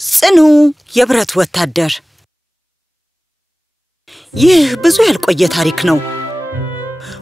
ጽኑ የብረት ወታደር። ይህ ብዙ ያልቆየ ታሪክ ነው።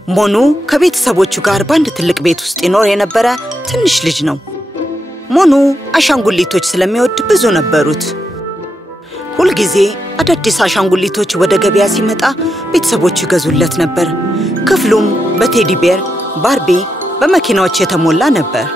ሞኑ ከቤተሰቦቹ ጋር በአንድ ትልቅ ቤት ውስጥ ይኖር የነበረ ትንሽ ልጅ ነው። ሞኑ አሻንጉሊቶች ስለሚወድ ብዙ ነበሩት። ሁልጊዜ አዳዲስ አሻንጉሊቶች ወደ ገበያ ሲመጣ ቤተሰቦቹ ይገዙለት ነበር። ክፍሉም በቴዲ ቤር፣ ባርቢ፣ በመኪናዎች የተሞላ ነበር።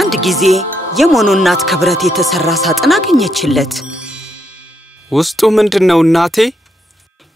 አንድ ጊዜ የሞኑ እናት ከብረት የተሰራ ሳጥን አገኘችለት። ውስጡ ምንድን ነው እናቴ?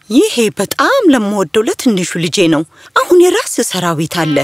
ይሄ በጣም ለምወደው ለትንሹ ልጄ ነው። አሁን የራስ ሰራዊት አለ።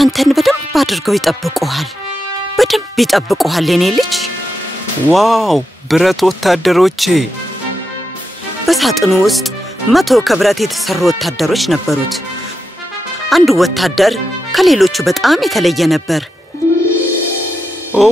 አንተን በደንብ አድርገው ይጠብቁሃል። በደንብ ይጠብቁሃል የኔ ልጅ። ዋው! ብረት ወታደሮቼ! በሳጥኑ ውስጥ መቶ ከብረት የተሰሩ ወታደሮች ነበሩት። አንዱ ወታደር ከሌሎቹ በጣም የተለየ ነበር። ኦ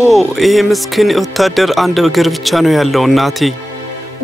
ይሄ ምስኪን ወታደር አንድ እግር ብቻ ነው ያለው እናቴ።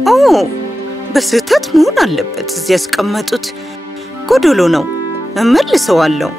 ኦ በስህተት መሆን አለበት። እዚህ ያስቀመጡት ጎዶሎ ነው። እመልሰዋለሁ።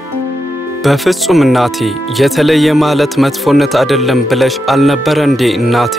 በፍጹም እናቴ፣ የተለየ ማለት መጥፎነት አይደለም ብለሽ አልነበረ እንዴ እናቴ?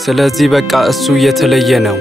ስለዚህ በቃ እሱ የተለየ ነው።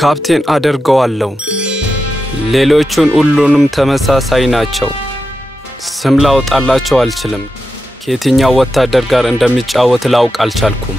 ካፕቴን አደርገዋለሁ። ሌሎቹን ሁሉንም ተመሳሳይ ናቸው። ስም ላውጣላቸው አልችልም። ከየትኛው ወታደር ጋር እንደሚጫወት ላውቅ አልቻልኩም።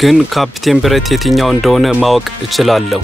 ግን ካፕቴን ብረት የትኛው እንደሆነ ማወቅ እችላለሁ።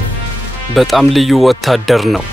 በጣም ልዩ ወታደር ነው።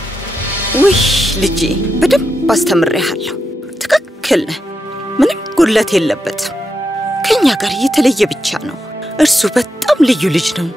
ውይ ልጄ፣ በደንብ አስተምሬሃለሁ። ትክክል ነህ። ምንም ጉድለት የለበትም። ከእኛ ጋር የተለየ ብቻ ነው። እርሱ በጣም ልዩ ልጅ ነው።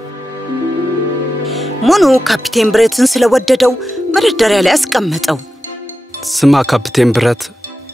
ሞኑ ካፒቴን ብረትን ስለወደደው መደርደሪያ ላይ አስቀመጠው። ስማ ካፕቴን ብረት፣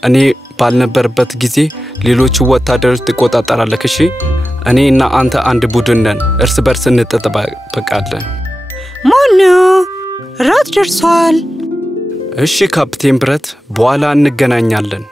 እኔ ባልነበርበት ጊዜ ሌሎቹ ወታደሮች ትቆጣጠራለህ። እሺ፣ እኔ እና አንተ አንድ ቡድን ነን። እርስ በርስ እንጠባበቃለን። ሞኑ ራት ደርሷል። እሺ ካፕቴን ብረት፣ በኋላ እንገናኛለን።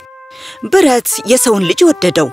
ብረት የሰውን ልጅ ወደደው።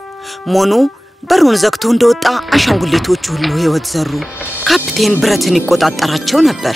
ሞኑ በሩን ዘግቶ እንደወጣ አሻንጉሊቶቹ ሁሉ ሕይወት ዘሩ። ካፕቴን ብረትን ይቆጣጠራቸው ነበር።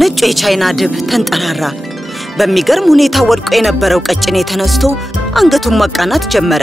ነጩ የቻይና ድብ ተንጠራራ። በሚገርም ሁኔታ ወድቆ የነበረው ቀጭኔ ተነስቶ አንገቱን መቃናት ጀመረ።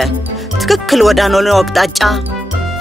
ትክክል ወዳልሆነው አቅጣጫ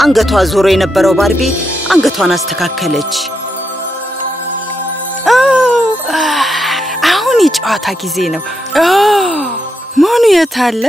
አንገቷ ዞሮ የነበረው ባርቢ አንገቷን አስተካከለች። አሁን የጨዋታ ጊዜ ነው። ሞኑ የት አለ?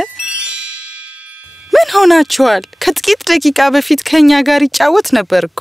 ምን ሆናችኋል? ከጥቂት ደቂቃ በፊት ከእኛ ጋር ይጫወት ነበር እኮ።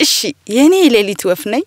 እሺ፣ የእኔ የሌሊት ወፍ ነኝ።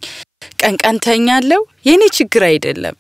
ቀን ቀን ተኛለሁ። የእኔ ችግር አይደለም።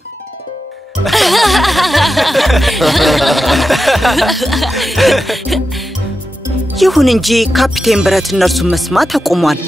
ይሁን እንጂ ካፒቴን ብረት እነርሱን መስማት አቁሟል።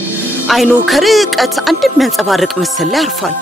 አይኑ ከርቀት አንድ የሚያንጸባርቅ ምስል ላይ አርፏል።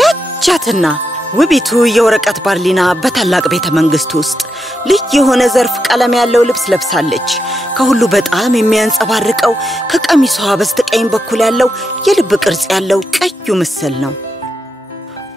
ያቻትና ውቢቱ የወረቀት ባርሊና በታላቅ ቤተ መንግሥት ውስጥ ልዩ የሆነ ዘርፍ ቀለም ያለው ልብስ ለብሳለች። ከሁሉ በጣም የሚያንጸባርቀው ከቀሚሷ በስተቀኝ በኩል ያለው የልብ ቅርጽ ያለው ቀዩ ምስል ነው።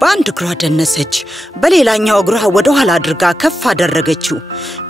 በአንድ እግሯ ደነሰች፣ በሌላኛው እግሯ ወደ ኋላ አድርጋ ከፍ አደረገችው።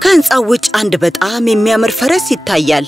ከሕንፃው ውጭ አንድ በጣም የሚያምር ፈረስ ይታያል።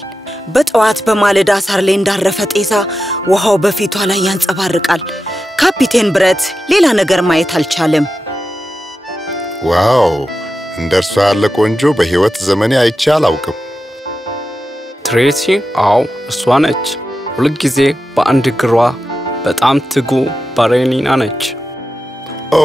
በጠዋት በማለዳ ሳር ላይ እንዳረፈ ጤዛ ውሃው በፊቷ ላይ ያንጸባርቃል። ካፒቴን ብረት ሌላ ነገር ማየት አልቻለም። wow! እንደ እርሷ ያለ ቆንጆ በሕይወት ዘመኔ አይቼ አላውቅም። ትሬሲ? አዎ እሷ ነች። ሁልጊዜ በአንድ እግሯ በጣም ትጉ ballerina ነች። ኦ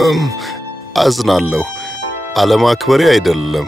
እም፣ አዝናለሁ። አለማክበሬ አይደለም።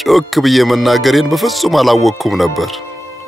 ጮክ ብዬ መናገሬን በፍጹም አላወቅኩም ነበር።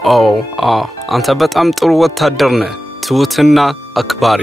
ኦ አ አንተ በጣም ጥሩ ወታደር ነህ፣ ትሑትና አክባሪ።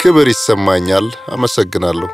ክብር ይሰማኛል። አመሰግናለሁ።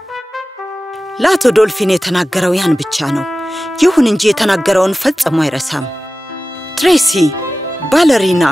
ለአቶ ዶልፊን የተናገረው ያን ብቻ ነው። ይሁን እንጂ የተናገረውን ፈጽሞ አይረሳም። ትሬሲ ባለሪና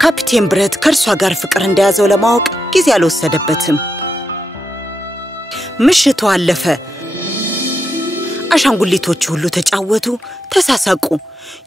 ካፒቴን ብረት ከእርሷ ጋር ፍቅር እንደያዘው ለማወቅ ጊዜ አልወሰደበትም። ምሽቱ አለፈ። አሻንጉሊቶቹ ሁሉ ተጫወቱ፣ ተሳሳቁ።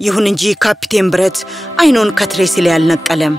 ይሁን እንጂ ካፒቴን ብረት አይኑን ከትሬሲ ላይ አልነቀለም።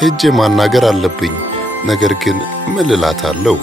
ሄጄ ማናገር አለብኝ። ነገር ግን ምን እላታለሁ?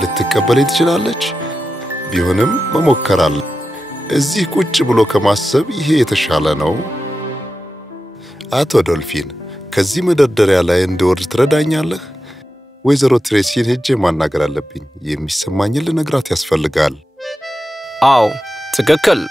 ልትቀበለኝ ትችላለች? ቢሆንም መሞከር አለ። እዚህ ቁጭ ብሎ ከማሰብ ይሄ የተሻለ ነው። አቶ ዶልፊን፣ ከዚህ መደርደሪያ ላይ እንድወርድ ትረዳኛለህ? ወይዘሮ ትሬሲን ሄጄ ማናገር አለብኝ። የሚሰማኝን ልነግራት ያስፈልጋል። አዎ ትክክል።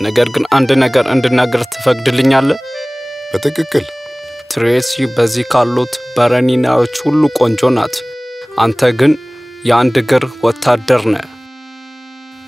ነገር ግን አንድ ነገር እንድናገር ትፈቅድልኛለህ? በትክክል ትሬሲ በዚህ ካሉት በረኒናዎች ሁሉ ቆንጆ ናት። አንተ ግን የአንድ እግር ወታደር ነህ።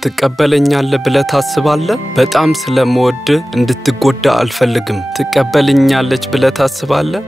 ትቀበለኛለህ ብለህ ታስባለህ? በጣም ስለምወድህ እንድትጎዳ አልፈልግም። ትቀበልኛለች ብለህ ታስባለህ?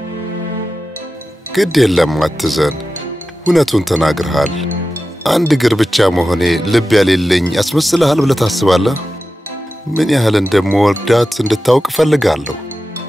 ግድ የለም አትዘን። እውነቱን ተናግርሃል። አንድ እግር ብቻ መሆኔ ልብ ያሌለኝ ያስመስልሃል ብለህ ታስባለህ? ምን ያህል እንደምወዳት እንድታውቅ እፈልጋለሁ።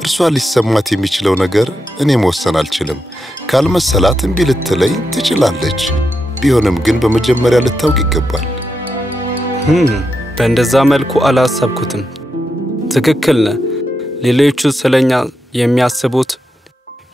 እርሷ ሊሰማት የሚችለው ነገር እኔ መወሰን አልችልም። ካልመሰላት እምቢ ልትለኝ ትችላለች። ቢሆንም ግን በመጀመሪያ ልታውቅ ይገባል። በእንደዛ መልኩ አላሰብኩትም። ትክክል ነህ። ሌሎቹ ስለኛ የሚያስቡት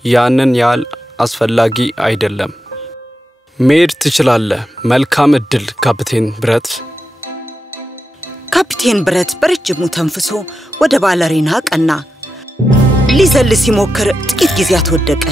ያንን ያህል አስፈላጊ አይደለም። መሄድ ትችላለህ። መልካም እድል ካፕቴን ብረት። ካፒቴን ብረት በረጅሙ ተንፍሶ ወደ ባለሪና ቀና። ሊዘል ሲሞክር ጥቂት ጊዜያት ወደቀ።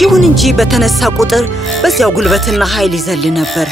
ይሁን እንጂ በተነሳ ቁጥር በዚያው ጉልበትና ኃይል ይዘል ነበር።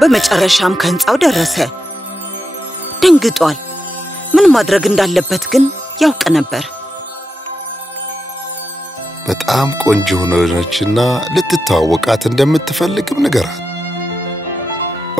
በመጨረሻም ከህንፃው ደረሰ። ደንግጧል። ምን ማድረግ እንዳለበት ግን ያውቅ ነበር። በጣም ቆንጆ ሆነችና ልትተዋወቃት እንደምትፈልግም ንገራት።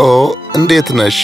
ኦ እንዴት ነሽ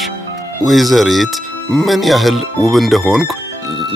ወይዘሪት? ምን ያህል ውብ እንደሆንኩ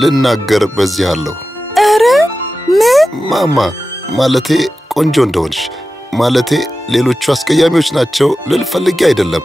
ልናገር በዚህ አለሁ። ኧረ ምን ማማ ማለቴ ቆንጆ እንደሆንሽ ማለቴ ሌሎቹ አስቀያሚዎች ናቸው ልል ፈልጌ አይደለም፣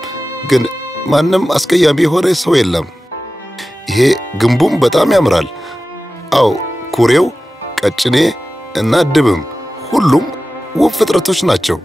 ግን ማንም አስቀያሚ የሆነ ሰው የለም። ይሄ ግንቡም በጣም ያምራል። አው ኩሬው፣ ቀጭኔ እና ድብም ሁሉም ውብ ፍጥረቶች ናቸው።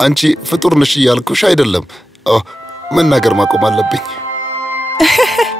አንቺ ፍጡር ነሽ እያልኩሽ አይደለም። መናገር ማቆም አለብኝ።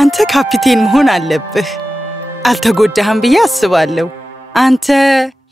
አንተ ካፒቴን መሆን አለብህ። አልተጎዳህም ብዬ አስባለሁ። አንተ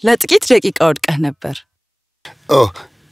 ለጥቂት ደቂቃ ወድቀህ ነበር። ኦ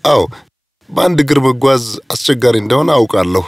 አዎ፣ በአንድ እግር መጓዝ አስቸጋሪ እንደሆነ አውቃለሁ።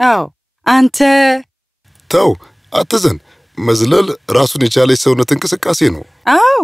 አዎ አንተ ተው አትዘን። መዝለል ራሱን የቻለ የሰውነት እንቅስቃሴ ነው። አዎ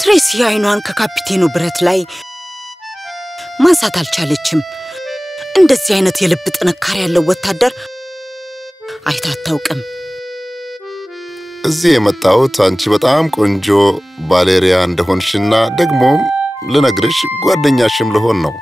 ትሬሲ አይኗን ከካፒቴኑ ብረት ላይ ማንሳት አልቻለችም። እንደዚህ አይነት የልብ ጥንካሬ ያለው ወታደር አይታ አታውቅም። እዚህ የመጣሁት አንቺ በጣም ቆንጆ ballerina እንደሆንሽና ደግሞም ልነግርሽ ጓደኛሽም ልሆን ነው።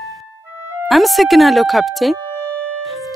አመሰግናለሁ ካፒቴን።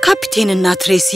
ካፒቴንና ትሬሲ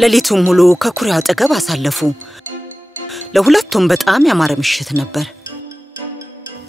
ሌሊቱን ሙሉ ከኩሬው አጠገብ አሳለፉ። ለሁለቱም በጣም ያማረ ምሽት ነበር።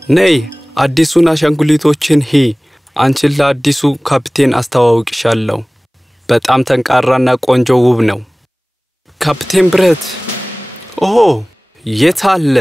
ነይ አዲሱን አሻንጉሊቶችን ሂ አንቺን ለአዲሱ ካፕቴን አስተዋውቅሻለሁ። በጣም ጠንካራና ቆንጆ ውብ ነው። ካፕቴን ብረት ኦ የት አለ?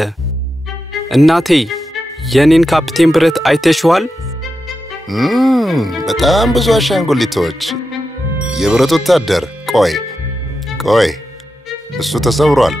እናቴ የኔን ካፕቴን ብረት አይተሽዋል? በጣም ብዙ አሻንጉሊቶች። የብረት ወታደር። ቆይ ቆይ፣ እሱ ተሰብሯል።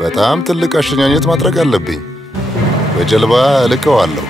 በጣም ትልቅ አሸኛኘት ማድረግ አለብኝ። በጀልባ እልከዋለሁ።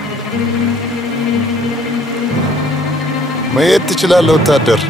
መሄድ ትችላለህ ወታደር።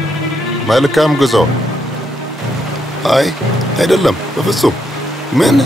መልካም ጉዞ። አይ አይደለም፣ በፍጹም። ምን?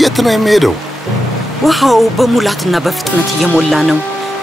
የት ነው የሚሄደው? ውሃው በሙላትና በፍጥነት እየሞላ ነው።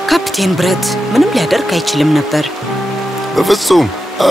ካፒቴን ብረት ምንም ሊያደርግ አይችልም ነበር። በፍጹም አ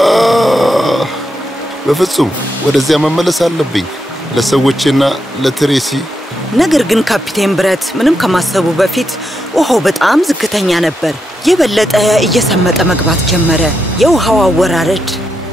በፍጹም ወደዚያ መመለስ አለብኝ ለሰዎቼና ለትሬሲ። ነገር ግን ካፒቴን ብረት ምንም ከማሰቡ በፊት ውሃው በጣም ዝግተኛ ነበር። የበለጠ እየሰመጠ መግባት ጀመረ። የውሃው አወራረድ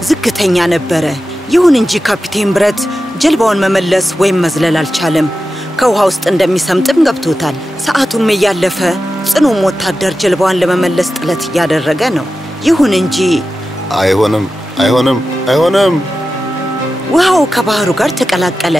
ዝግተኛ ነበረ። ይሁን እንጂ ካፒቴን ብረት ጀልባውን መመለስ ወይም መዝለል አልቻለም። ከውሃ ውስጥ እንደሚሰምጥም ገብቶታል። ሰዓቱም እያለፈ ጽኑም ወታደር ጀልባዋን ለመመለስ ጥረት እያደረገ ነው። ይሁን እንጂ አይሆንም፣ አይሆንም፣ አይሆንም። ውሃው ከባህሩ ጋር ተቀላቀለ።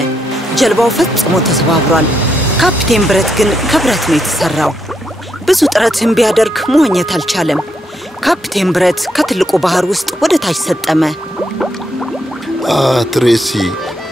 ጀልባው ፈጽሞ ተሰባብሯል። ካፒቴን ብረት ግን ከብረት ነው የተሰራው። ብዙ ጥረትም ቢያደርግ መዋኘት አልቻለም። ካፒቴን ብረት ከትልቁ ባህር ውስጥ ወደ ታች ሰጠመ። ትሬሲ፣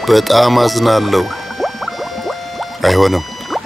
በጣም አዝናለሁ። አይሆንም።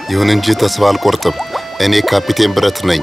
ይሁን እንጂ ተስፋ አልቆርጥም። እኔ ካፒቴን ብረት ነኝ።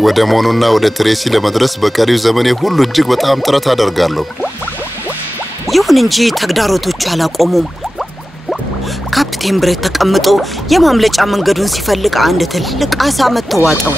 ወደ ሞኑና ወደ ትሬሲ ለመድረስ በቀሪው ዘመኔ ሁሉ እጅግ በጣም ጥረት አደርጋለሁ። ይሁን እንጂ ተግዳሮቶቹ አላቆሙም። ካፕቴን ብረት ተቀምጦ የማምለጫ መንገዱን ሲፈልግ አንድ ትልቅ አሳ መጥቶ ዋጠው።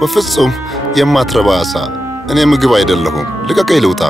በፍጹም የማትረባ አሳ! እኔ ምግብ አይደለሁም። ልቀቀኝ ልውጣ።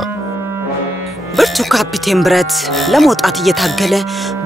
ብርቱ ካፒቴን ብረት ለመውጣት እየታገለ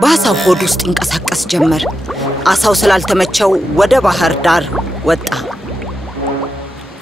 በአሳው ሆድ ውስጥ ይንቀሳቀስ ጀመር። አሳው ስላልተመቸው ወደ ባህር ዳር ወጣ።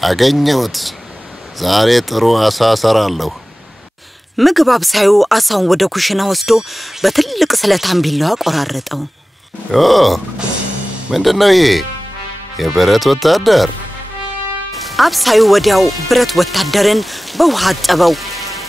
አገኘሁት። ዛሬ ጥሩ አሳ እሰራለሁ። ምግብ አብሳዩ አሳውን ወደ ኩሽና ወስዶ በትልቅ ስለታም ቢላዋ ቆራረጠው። ኦ ምንድን ነው ይሄ? የብረት ወታደር? አብሳዩ ወዲያው ብረት ወታደርን በውሃ አጠበው።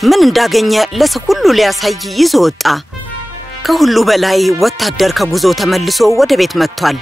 ምን እንዳገኘ ለሰው ሁሉ ሊያሳይ ይዞ ወጣ። ከሁሉ በላይ ወታደር ከጉዞ ተመልሶ ወደ ቤት መጥቷል።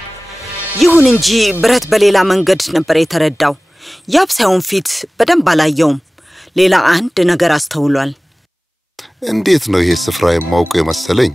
ይሁን እንጂ ብረት በሌላ መንገድ ነበር የተረዳው። የአብሳዩን ፊት በደንብ አላየውም። ሌላ አንድ ነገር አስተውሏል። እንዴት ነው ይሄ ስፍራ የማውቀው የመሰለኝ?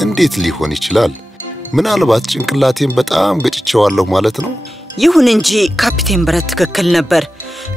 እንዴት ሊሆን ይችላል? ምናልባት ጭንቅላቴን በጣም ገጭቼዋለሁ ማለት ነው። ይሁን እንጂ ካፒቴን ብረት ትክክል ነበር።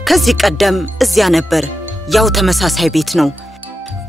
ከዚህ ቀደም እዚያ ነበር። ያው ተመሳሳይ ቤት ነው።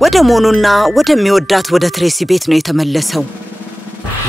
ወደ ሞኑና ወደሚወዳት ወደ ትሬሲ ቤት ነው የተመለሰው።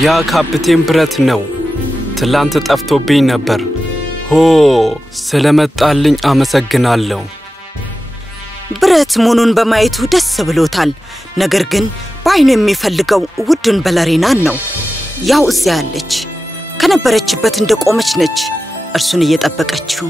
ያ ካፕቴን ብረት ነው። ትላንት ጠፍቶብኝ ነበር። ሆ ስለመጣልኝ አመሰግናለሁ። ብረት ሞኑን በማየቱ ደስ ብሎታል። ነገር ግን በአይኑ የሚፈልገው ውዱን በለሪናን ነው። ያው እዚያ ያለች ከነበረችበት እንደቆመች ነች፣ እርሱን እየጠበቀችው።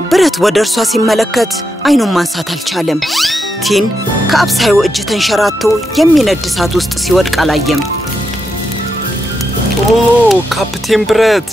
ብረት ወደ እርሷ ሲመለከት አይኑን ማንሳት አልቻለም። ቲን ከአብሳዩ እጅ ተንሸራቶ የሚነድ እሳት ውስጥ ሲወድቅ አላየም። ኦ ካፕቴን ብረት!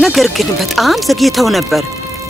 ነገር ግን በጣም ዘግይተው ነበር።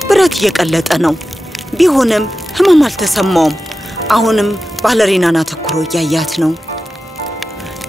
ብረት እየቀለጠ ነው። ቢሆንም ህመም አልተሰማውም። አሁንም ballerina ን አተኩሮ እያያት ነው።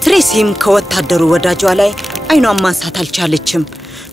ትሬሲም ከወታደሩ ወዳጇ ላይ አይኗን ማንሳት አልቻለችም።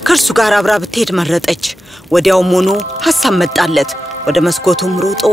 ከእርሱ ጋር አብራ ብትሄድ መረጠች። ወዲያው ሞኑ ሐሳብ መጣለት። ወደ መስኮቱም ሮጦ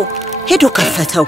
ሄዶ ከፈተው።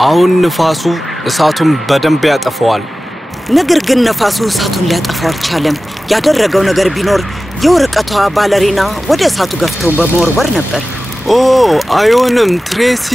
አሁን ንፋሱ እሳቱን በደንብ ያጠፈዋል። ነገር ግን ነፋሱ እሳቱን ሊያጠፋው አልቻለም። ያደረገው ነገር ቢኖር የወረቀቷ ባለሪና ወደ እሳቱ ገፍተው በመወርወር ነበር። ኦ አይሆንም ትሬሲ!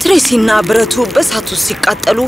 ትሬሲና ብረቱ ውስጥ ሲቃጠሉ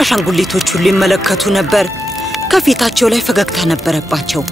አሻንጉሊቶቹን ሊመለከቱ ነበር። ከፊታቸው ላይ ፈገግታ ነበረባቸው።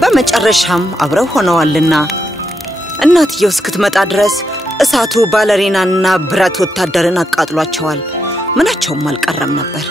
በመጨረሻም አብረው ሆነዋልና እናትየው እስክትመጣ ድረስ እሳቱ ባለሪናንና ብረት ወታደርን አቃጥሏቸዋል። ምናቸውም አልቀረም ነበር።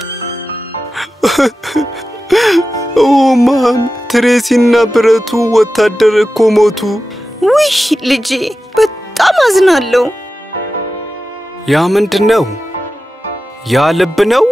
ኦ ማን! ትሬሲና ብረቱ ወታደር እኮ ሞቱ። ውይ ልጄ፣ በጣም አዝናለሁ። ያ ምንድን ነው? ያ ልብ ነው?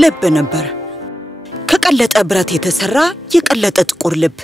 ልብ ነበር። ከቀለጠ ብረት የተሰራ የቀለጠ ጥቁር ልብ።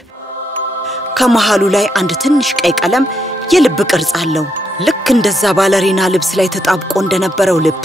ከመሃሉ ላይ አንድ ትንሽ ቀይ ቀለም የልብ ቅርጽ አለው። ልክ እንደዛ ባለሪና ልብስ ላይ ተጣብቆ እንደነበረው ልብ።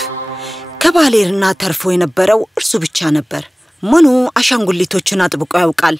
ከባሌርና ተርፎ የነበረው እርሱ ብቻ ነበር። መኑ አሻንጉሊቶችን አጥብቆ ያውቃል።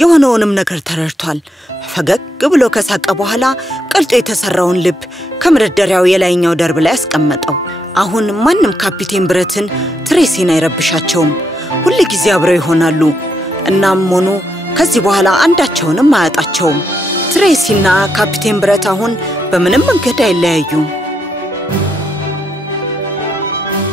የሆነውንም ነገር ተረድቷል። ፈገግ ብሎ ከሳቀ በኋላ ቀልጦ የተሰራውን ልብ ከመደርደሪያው የላይኛው ደርብ ላይ አስቀመጠው። አሁን ማንም ካፒቴን ብረትን ትሬሲን አይረብሻቸውም። ሁል ጊዜ አብረው ይሆናሉ። እናም ሞኑ ከዚህ በኋላ አንዳቸውንም አያጣቸውም። ትሬሲና ካፒቴን ብረት አሁን በምንም መንገድ አይለያዩም።